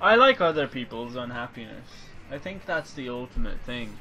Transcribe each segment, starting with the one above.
I like other people's unhappiness. I think that's the ultimate thing.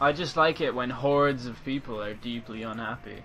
I just like it when hordes of people are deeply unhappy.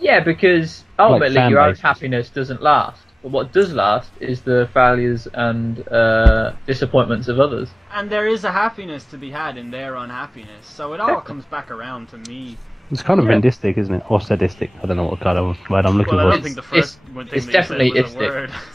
Yeah, because ultimately fan your own happiness doesn't last. But what does last is the failures and uh, disappointments of others. And there is a happiness to be had in their unhappiness, so it all comes back around to me. It's kind of Yeah. vendistic, isn't it? Or sadistic. I don't know what kind of word I'm looking Well, I for. don't think the It's- first one thing it's that definitely you said was a istic.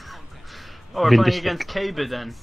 word. oh, we're playing Vindistic. against Cabaden.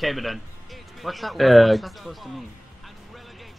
Cabaden. What's that Uh, word? What's that supposed to mean?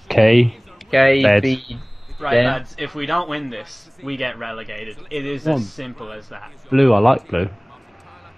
K. K Bad. B. Right, Yeah. lads, if we don't win this, we get relegated. It is One. as simple as that. Blue. I like blue.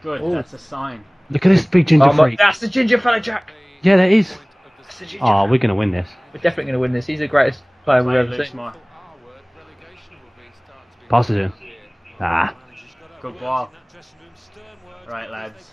Good, Ooh. that's a sign. Look at this big ginger Oh, freak. that's the ginger fella, Jack. Yeah, that is. That's the ginger. Oh, we're gonna win this. We're definitely going to win this. He's the greatest player we've ever seen. Pass it in. Ah. Good ball. Right, lads.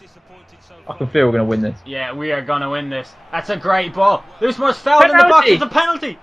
I can feel we're going to win this. Yeah, we are gonna win this. That's a great ball. Lewis Moore's fouled in the box. It's a penalty. Is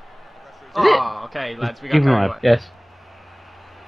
Oh, okay, lads, we got Give him carried away. Yes.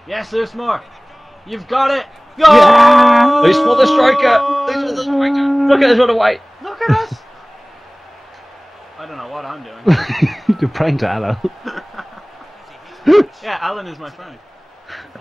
Yes, Lewis Moore. You've got it. Go! Yeah! Loose for the striker. Loose for the striker. Look at us run away. Look at us. I don't know what I'm doing. You're praying to Allah. Yeah, Alan is my friend.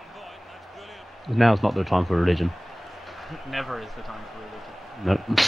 Now's not the time for religion. Never is the time for religion. Nope.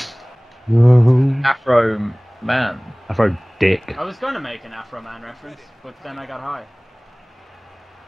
No. Afro man. Afro dick. I was gonna make an Afroman reference, but then I got high.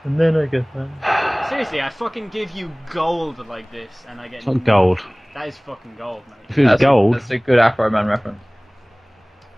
And then I get that. Seriously, I fucking give you gold like this, and I get It's not gold. That is fucking gold, mate. If it was That's, gold, that's a good Afroman reference.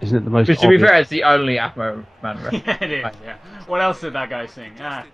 isn't it the most Which, to be fair, it's the only Afro man reference. yeah, it is. Yeah. What else did that guy sing? Ah,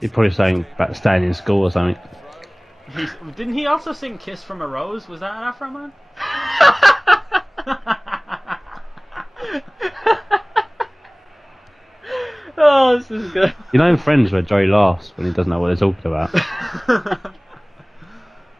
You're probably saying about staying in school or something. he, didn't he also sing "Kiss from a Rose"? Was that an Afroman? oh, this is good. You know in Friends where Joey laughs when he doesn't know what they're talking about?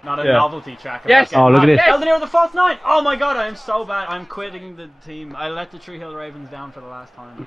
Not a Yeah. novelty track. Yes. Oh, look at this. hot. Eldon with the false nine. Oh my god, I am so bad. I'm quitting the team. I let the Tree Hill Ravens down for the last time.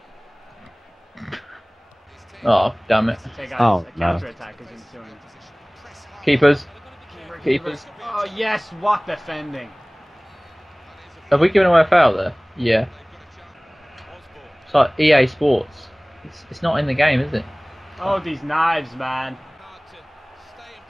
Oh, oh, damn it. Oh, a no. counter attack is ensuing. Keepers. Keepers. Oh yes, what defending? Have we given away a foul there? Yeah. It's like EA Sports. It's, it's not in the game, is it? Oh, these knives, man.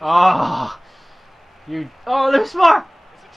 Oh, you. Oh, Lewis Moore,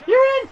you're in.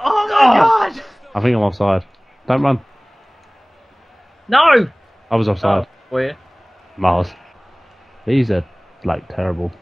Oh my oh. god. I think I'm offside. Don't run. No! I was offside. Oh, were you? Miles. These are like terrible.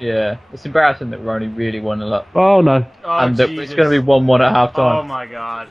Yeah. It's embarrassing that we're only really 1 a lot. Oh no. Oh, and that it's going to be 1 1 at half time. Oh my god.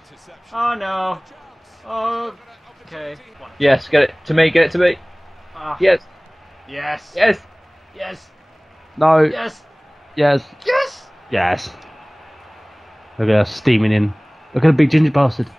Oh no. Oh. Okay. yes, get it to me, get it to me. Ah, Yes, Yes. yes. Yes. No. Yes. Yes. Yes. Yes. Look at us steaming in. Look at the big ginger bastard.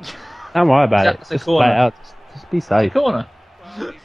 Don't worry about That's it. Just corner. play it out. Just, just be safe. Corner.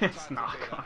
it's not gone.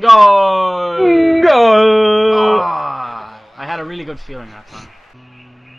Go. Go! Ah, I had a really good feeling that time.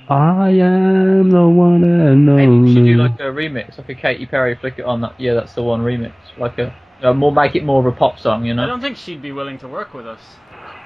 I am the one and Maybe we should do like a remix, like a Katy Perry flick it on that. Yeah, that's the one remix. Like a, uh, more make it more of a pop song, you know. I don't think she'd be willing to work with us.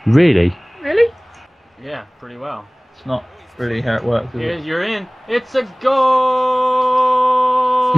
Really? Really? Yeah, pretty well. It's not really how it works, is Here, it? you're in. It's a goal.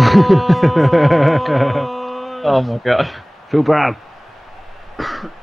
Oh. oh my god. Phil Brown.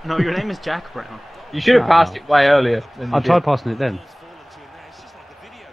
No, your name is Jack Browne. You should have passed it way earlier. Than you I did. tried passing it then.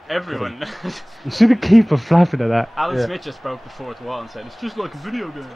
Everyone. You see the keeper flapping at that. Alan Yeah. Smith just broke the fourth wall and said, "It's just like a video game."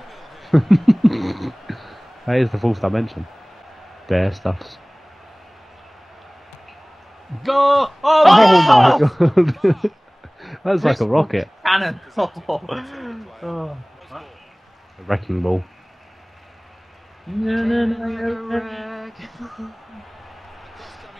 That is the fourth dimension. There stuffs. Go! Oh, Oh my my god. That's like a rocket. Cannon. oh. A wrecking ball. No, no, no, no, no.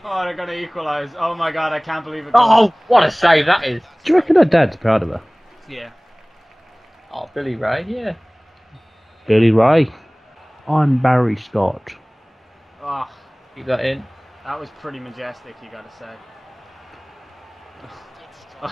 Oh, they're gonna equalise. Oh my god, I can't believe it. Oh, what a save that is. Do you reckon her dad's proud of her? Yeah. Oh, Billy Ray, yeah. Billy Ray. I'm Barry Scott. Oh, Keep that in. that was pretty majestic, you gotta say.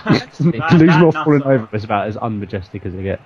Lose that- more falling so over is about as unmajestic as it gets.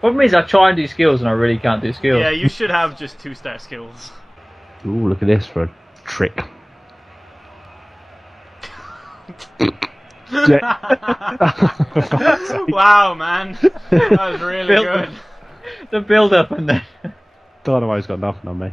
Problem is, I try and do skills and I really can't do skills. Yeah, you should have just two star skills. Ooh, look at this for a trick. wow, man. That was really Build- good. the build up and then. Dynamite's got nothing on me.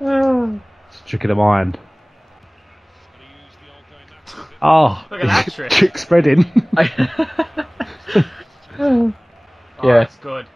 It's a trick of the mind. Oh, Look at that trick. trick spreading. Oh, oh, Yeah. that's good.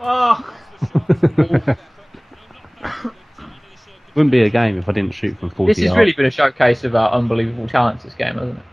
Oh, Wouldn't be a game if I didn't shoot from 40 this has yards. really been a showcase of our unbelievable talents. This game, hasn't it?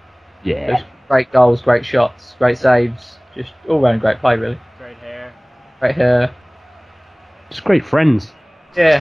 yeah. There's great goals, great shots, great saves, just all round great play, really. great hair. Great hair. Just great friends. Yeah.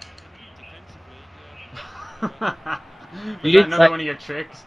Was You that did another say- one of your tricks?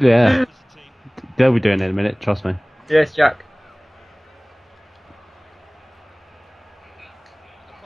Yeah. They'll be doing it in a minute, trust me. Yes, Jack.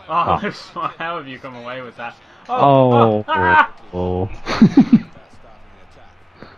Oh, Oh. How have you come away with that? Oh. ah! oh.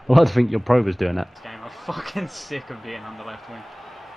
I like to think your pro was doing that. This game, I'm fucking sick of being on the left wing.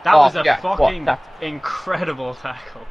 That Oh, was a yeah, what fucking tackle? incredible tackle.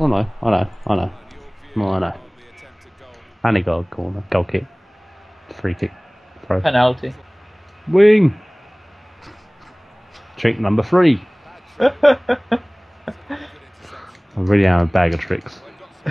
I know, I know, I know. Well, I know. And he got a corner, goal kick, free kick, throw. Penalty. Wing! Trick number three. I really am a bag of tricks.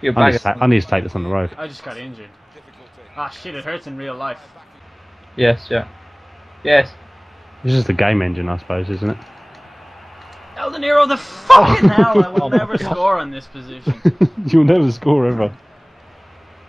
You're I bag need, to of- ta- I need to take this on the road. I just got injured. Ah shit, it hurts in real life. Yes, Jack. Yes. This is the game engine, I suppose, isn't it? El De Niro, the fucking hell! I will Oh never score on this position. You'll never score ever.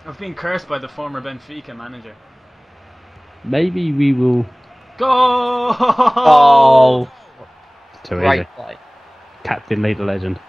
I've been cursed by the former Benfica manager. Maybe we will. Go! Oh, Too great easy. play. Captain Leader Legend.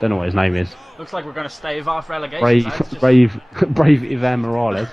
Don't know what his name is. Looks like we're gonna stave off relegation. Brave. Just, brave, brave Ivan Morales.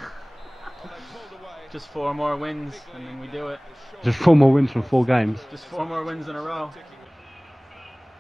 just four more wins, and then we do it. Just four more wins from four games. Just four more wins in a row.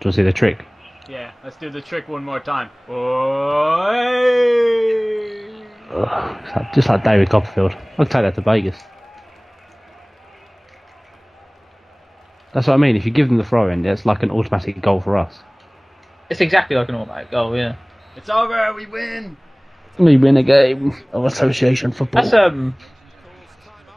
Do you see the trick? Yeah, let's do the trick one more time. Oi! Ugh, it's just like David Copperfield. I'll take that to Vegas. That's what I mean. If you give them the throw in, it's like an automatic goal for us. It's exactly like an automatic goal, yeah. It's over, we win! We win a game of association football. That's um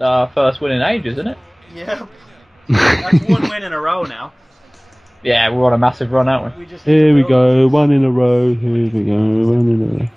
our first win in ages, isn't it? Yeah. That's one win in a row now. Yeah, we're on a massive run, aren't we? We Here we go, one in a row. Here we go, one in a row.